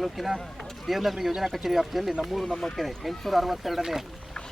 ತಾಲೂಕಿನ ದೇವನಗರಿ ಯೋಜನಾ ಕಚೇರಿ ವ್ಯಾಪ್ತಿಯಲ್ಲಿ ನಮ್ಮೂರು ನಮ್ಮ ಕೆರೆ, ಎಂಟುನೂರ ಅರವತ್ತೆರಡನೇ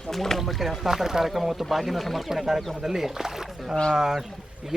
ನಮ್ಮೂರು ನಮ್ಮ ಕೆರೆ ಹಸ್ತಾಂತರ ಕಾರ್ಯಕ್ರಮ ಮತ್ತು ಬಾಗಿನ ಸಮರ್ಪಣೆ ಕಾರ್ಯಕ್ರಮದಲ್ಲಿ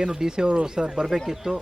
ಏನು ಡಿ ಸಿ ಅವರು ಸರ್ ಬರಬೇಕಿತ್ತು.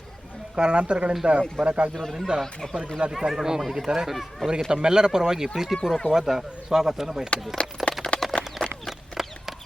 ಕಾರಣಾಂತರಗಳಿಂದ ಬರೋಕ್ಕಾಗದಿರೋದ್ರಿಂದ ಅಪರ ಜಿಲ್ಲಾಧಿಕಾರಿಗಳು ಬಂದಿದ್ದಾರೆ ಅವರಿಗೆ ತಮ್ಮೆಲ್ಲರ ಪರವಾಗಿ ಪ್ರೀತಿಪೂರ್ವಕವಾದ ಸ್ವಾಗತವನ್ನು ಬಯಸ್ತಿದೆ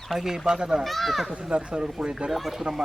ಹಾಗೆ ಈ ಭಾಗದ ಉಪ ತಹಸೀಲ್ದಾರ್ ಸರ್ ಕೂಡ ಇದ್ದಾರೆ. ಮತ್ತು ನಮ್ಮ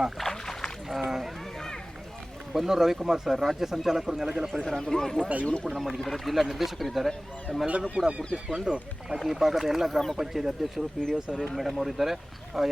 ಬನ್ನೂರು ರವಿಕುಮಾರ್ ಸರ್, ರಾಜ್ಯ ಸಂಚಾಲಕರು ನೆಲಜಲ ಪರಿಸರ ಆಂದೋಲನ ಒಕ್ಕೂಟ, ಇವರು ಕೂಡ ನಮ್ಮೊಂದಿಗಿದ್ದಾರೆ ಜಿಲ್ಲಾ ನಿರ್ದೇಶಕರಿದ್ದಾರೆ. ನಮ್ಮೆಲ್ಲರೂ ಕೂಡ ಗುರುತಿಸಿಕೊಂಡು, ಹಾಗೆ ಈ ಭಾಗದ ಎಲ್ಲ ಗ್ರಾಮ ಪಂಚಾಯತ್ ಅಧ್ಯಕ್ಷರು P D O sir, madam ಅವರಿದ್ದಾರೆ.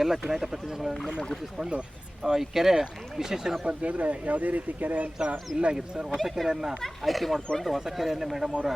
ಎಲ್ಲ ಚುನಾಯಿತ ಪ್ರತಿನಿಧಿಗಳನ್ನು ಗುರುತಿಸಿಕೊಂಡು ಈ ಕೆರೆ ವಿಶೇಷ ಏನಪ್ಪ ಅಂತ ಹೇಳಿದ್ರೆ ಯಾವುದೇ ರೀತಿ ಕೆರೆ ಅಂತ ಇಲ್ಲ ಆಗಿದೆ ಸರ್. ಹೊಸ ಕೆರೆಯನ್ನು ಆಯ್ಕೆ ಮಾಡಿಕೊಂಡು ಹೊಸ ಕೆರೆಯನ್ನೇ ಮೇಡಮ್ ಅವರ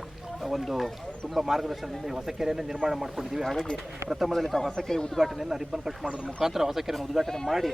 ಒಂದು ತುಂಬ ಮಾರ್ಗದರ್ಶನದಿಂದ ಹೊಸ ಕೆರೆಯನ್ನೇ ನಿರ್ಮಾಣ ಮಾಡ್ಕೊಂಡಿದ್ದೀವಿ. ಹಾಗಾಗಿ ಪ್ರಥಮದಲ್ಲಿ ತಾವು ಹೊಸ ಕೆರೆ ಉದ್ಘಾಟನೆಯನ್ನು ರಿಬ್ಬನ್ ಕಟ್ ಮಾಡೋದ್ರ ಮುಖಾಂತರ ಹೊಸ ಕೆರೆಯನ್ನು ಉದ್ಘಾಟನೆ ಮಾಡಿ,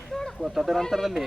ತದನಂತರದಲ್ಲಿ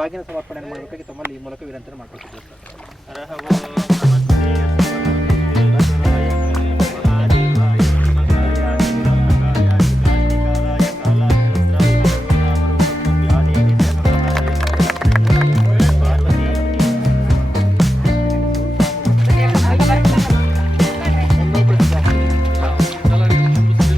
ಬಾಗಿನ ಸಮರ್ಪಣೆಯನ್ನು ಮಾಡಬೇಕಾಗಿ ತಮ್ಮಲ್ಲಿ ಈ ಮೂಲಕ ವಿನಂತಿ ಮಾಡ್ಕೊಳ್ತಿದ್ದೀವಿ ಸರ್.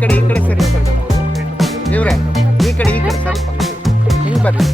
ಕಡೆ, ಈ ಕಡೆ ಸರಿ ಸರ್. ಇವ್ರೆ ಈ ಕಡೆ ಈ ಕಡೆ ಸ್ವಲ್ಪ ಹಿಂಗೆ ಬರ್ರಿ.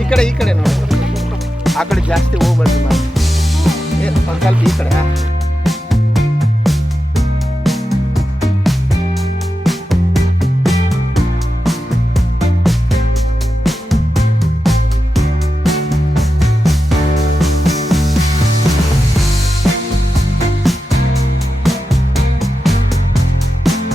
ಈ ಕಡೆ ಈ ಕಡೆ ನೋಡಿ ಆ ಕಡೆ ಜಾಸ್ತಿ ಹೋಗ್ಬಾರ್ದು ಒಂದು ಸ್ವಲ್ಪ ಈ ಕಡೆ.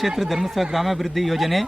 ಕ್ಷೇತ್ರ ಧರ್ಮಸ್ಥಳ ಗ್ರಾಮಾಭಿವೃದ್ಧಿ ಯೋಜನೆ,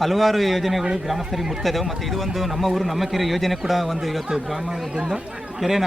ಹಲವಾರು ಯೋಜನೆಗಳು ಗ್ರಾಮಸ್ಥರಿಗೆ ಮುಟ್ತಾ ಮತ್ತು ಇದು ಒಂದು ನಮ್ಮ ಊರು, ನಮ್ಮ ಕೆರೆ ಯೋಜನೆ ಕೂಡ ಒಂದು ಇವತ್ತು ಗ್ರಾಮದಿಂದ ಕೆರೆನ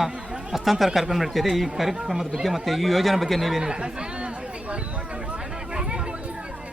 ಹಸ್ತಾಂತರ ಕಾರ್ಯಕ್ರಮ ನಡೀತಿದೆ ಈ ಕಾರ್ಯಕ್ರಮದ ಬಗ್ಗೆ ಮತ್ತು ಈ ಯೋಜನೆ ಬಗ್ಗೆ ನೀವೇನು ಹೇಳ್ತೀರಿ?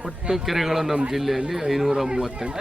ಒಟ್ಟು ಕೆರೆಗಳು ನಮ್ಮ ಜಿಲ್ಲೆಯಲ್ಲಿ ಐನೂರ ಮೂವತ್ತೆಂಟು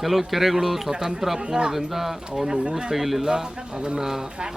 ಕೆಲವು ಕೆರೆಗಳು ಸ್ವತಂತ್ರ ಪೂರ್ವದಿಂದ ಅವನ್ನು ಹೂಳು ತೆಗಿಲಿಲ್ಲ, ಅದನ್ನು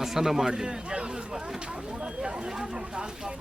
ಹಸನ ಮಾಡಲಿ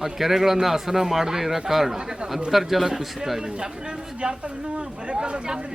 ಆ ಕೆರೆಗಳನ್ನು ಹಸನ ಮಾಡದೇ ಇರೋ ಕಾರಣ ಅಂತರ್ಜಲ ಕುಸಿತಾ ಇದೆ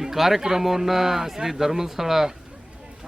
ಈ ಕಾರ್ಯಕ್ರಮವನ್ನು ಶ್ರೀ ಧರ್ಮಸ್ಥಳ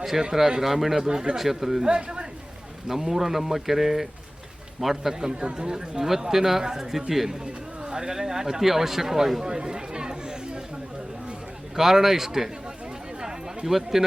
ಕ್ಷೇತ್ರ, ಗ್ರಾಮೀಣಾಭಿವೃದ್ಧಿ ಕ್ಷೇತ್ರದಿಂದ ನಮ್ಮೂರ ನಮ್ಮ ಕೆರೆ ಮಾಡ್ತಕ್ಕಂಥದ್ದು ಇವತ್ತಿನ ಸ್ಥಿತಿಯಲ್ಲಿ ಅತಿ ಅವಶ್ಯಕವಾಗಿರ್ತದೆ ಕಾರಣ ಇಷ್ಟೇ. ಇವತ್ತಿನ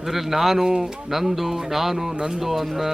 ಇದರಲ್ಲಿ ನಾನು ನಂದು ನಾನು ನಂದು ಅನ್ನೋ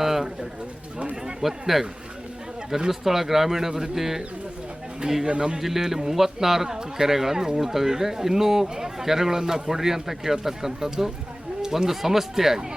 ಒತ್ನ್ಯಾಗ ಧರ್ಮಸ್ಥಳ ಗ್ರಾಮೀಣಾಭಿವೃದ್ಧಿ ಈಗ ನಮ್ಮ ಜಿಲ್ಲೆಯಲ್ಲಿ ಮೂವತ್ತ್ನಾಲ್ಕು ಕೆರೆಗಳನ್ನು ಉಳ್ತವಿದೆ ಇನ್ನೂ ಕೆರೆಗಳನ್ನು ಕೊಡ್ರಿ ಅಂತ ಕೇಳ್ತಕ್ಕಂಥದ್ದು ಒಂದು ಸಂಸ್ಥೆಯಾಗಿ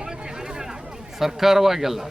ಸರ್ಕಾರವಾಗಿಲ್ಲ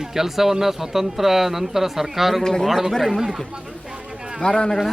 ಈ ಕೆಲಸವನ್ನು ಸ್ವತಂತ್ರ ನಂತರ ಸರ್ಕಾರಗಳು ಮಾಡಬೇಕಾಗಿ.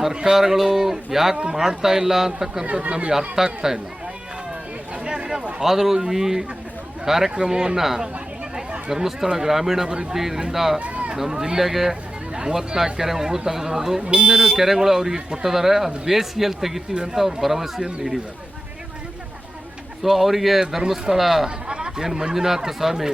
ಸರ್ಕಾರಗಳು ಯಾಕೆ ಮಾಡ್ತಾ ಇಲ್ಲ ಅಂತಕ್ಕಂಥದ್ದು ನಮಗೆ ಅರ್ಥ ಆಗ್ತಾ ಇಲ್ಲ. ಆದರೂ ಈ ಕಾರ್ಯಕ್ರಮವನ್ನು ಧರ್ಮಸ್ಥಳ ಗ್ರಾಮೀಣಾಭಿವೃದ್ಧಿ ಇದರಿಂದ ನಮ್ಮ ಜಿಲ್ಲೆಗೆ ಮೂವತ್ತ್ನಾಲ್ಕು ಕೆರೆ ಹೂಳು ತೆಗೆದಿರೋದು. ಮುಂದಿನ ಕೆರೆಗಳು ಅವರಿಗೆ ಕೊಟ್ಟಿದ್ದಾರೆ. ಅದು ಬೇಸಿಗೆಯಲ್ಲಿ ತೆಗಿತೀವಿ ಅಂತ ಅವ್ರು ಭರವಸೆಯನ್ನು ನೀಡಿದ್ದಾರೆ. ಸೊ ಅವರಿಗೆ ಧರ್ಮಸ್ಥಳ ಏನು ಮಂಜುನಾಥ ಸ್ವಾಮಿ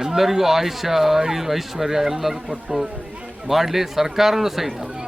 ಎಲ್ಲರಿಗೂ ಆಯುಷ್ಯ ಆಯು- ಐಶ್ವರ್ಯ ಎಲ್ಲದು ಕೊಟ್ಟು ಮಾಡಲಿ. ಸರ್ಕಾರನೂ ಸಹಿತ.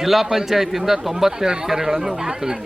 ಜಿಲ್ಲಾ ಪಂಚಾಯತಿಯಿಂದ ತೊಂಬತ್ತೆರಡು ಕೆರೆಗಳನ್ನು ಉಳಿತೀವಿ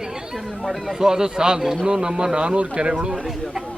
ಸೊ ಅದು ಸಾಲದು ಇನ್ನೂ ನಮ್ಮ ನಾನ್ನೂರು ಕೆರೆಗಳು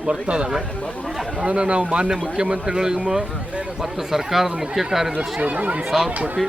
ಬರ್ತದವೆ ಅದನ್ನು ನಾವು ಮಾನ್ಯ ಮುಖ್ಯಮಂತ್ರಿಗಳಿಗೂ ಮತ್ತು ಸರ್ಕಾರದ ಮುಖ್ಯ ಕಾರ್ಯದರ್ಶಿಯವರಿಗೂ ಒಂದು ಸಾವಿರ ಕೋಟಿ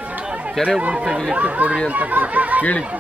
ಕೆರೆ ಉಳು ತೆಗಿಲಿಕ್ಕೆ ಕೊಡ್ರಿ ಅಂತ ಕೇಳಿದ್ವಿ.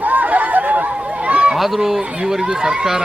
ಆದರೂ ಈವರೆಗೂ ಸರ್ಕಾರ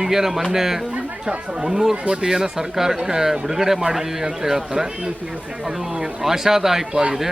ಈಗೇನ ಮೊನ್ನೆ ಮುನ್ನೂರು ಕೋಟಿ ಏನೋ ಸರ್ಕಾರಕ್ಕೆ ಬಿಡುಗಡೆ ಮಾಡಿದ್ದೀವಿ ಅಂತ ಹೇಳ್ತಾರೆ. ಅದು ಆಶಾದಾಯಕವಾಗಿದೆ.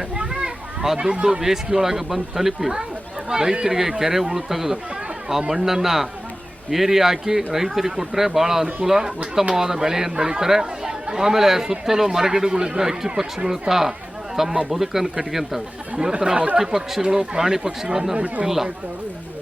ಆ ದುಡ್ಡು ಬೇಸಿಗೆಯೊಳಗೆ ಬಂದು ತಲುಪಿ ರೈತರಿಗೆ ಕೆರೆ ಉಳು ತೆಗೆದು ಆ ಮಣ್ಣನ್ನು ಏರಿ ಹಾಕಿ ರೈತರಿಗೆ ಕೊಟ್ಟರೆ ಭಾಳ ಅನುಕೂಲ, ಉತ್ತಮವಾದ ಬೆಳೆಯನ್ನು ಬೆಳೀತಾರೆ. ಆಮೇಲೆ ಸುತ್ತಲೂ ಮರಗಿಡಗಳಿದ್ರೆ ಅಕ್ಕಿ ಪಕ್ಷಿಗಳು ತಾ ತಮ್ಮ ಬದುಕನ್ನು ಕಟ್ಕೊಂತವೆ ಇವತ್ತು ನಾವು ಅಕ್ಕಿ ಪಕ್ಷಿಗಳು, ಪ್ರಾಣಿ ಪಕ್ಷಿಗಳನ್ನು ಬಿಟ್ಟಿಲ್ಲ.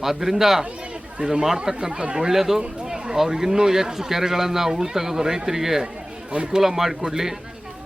ಆದ್ದರಿಂದ ಇದು ಮಾಡ್ತಕ್ಕಂಥದ್ದು ಒಳ್ಳೆಯದು ಅವ್ರಿಗಿನ್ನೂ ಹೆಚ್ಚು ಕೆರೆಗಳನ್ನು ಉಳು ತೆಗೆದು ರೈತರಿಗೆ ಅನುಕೂಲ ಮಾಡಿಕೊಡ್ಲಿ.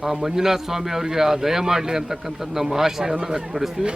ಆ ಮಂಜುನಾಥ ಸ್ವಾಮಿ ಅವರಿಗೆ ಆ ದಯ ಮಾಡಲಿ ಅಂತಕ್ಕಂಥದ್ದು ನಮ್ಮ ಆಶಯವನ್ನು ವ್ಯಕ್ತಪಡಿಸ್ತೀವಿ.